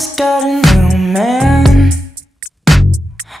Mama's got a new man.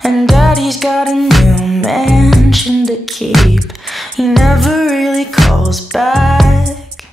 And daddy's got a new mansion to keep. He never really calls back.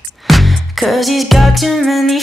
Cause he's got too many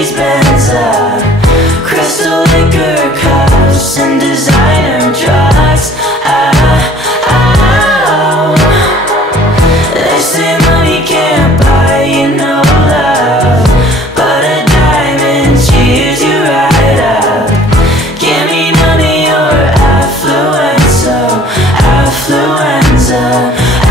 daddy's Benza.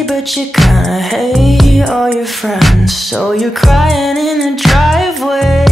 But you kinda hate all your friends. So you're crying in the driveway,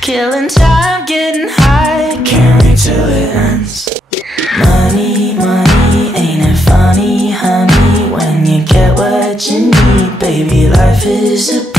killing time, getting high. Can't wait till it ends. Money, money, ain't it funny, honey? When you get what you need, baby, life is a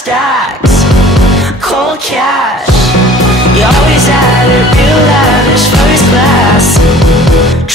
stacks, cold cash. You always had it real class.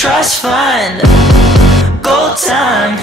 Trust fund, gold time.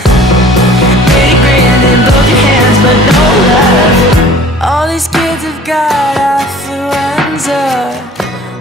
Eighty grand in both your hands, but no love. All these kids have got affluenza.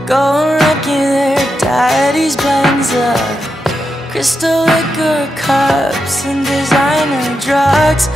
Going wrecking their daddy's Benza. Crystal liquor cups and designer drugs.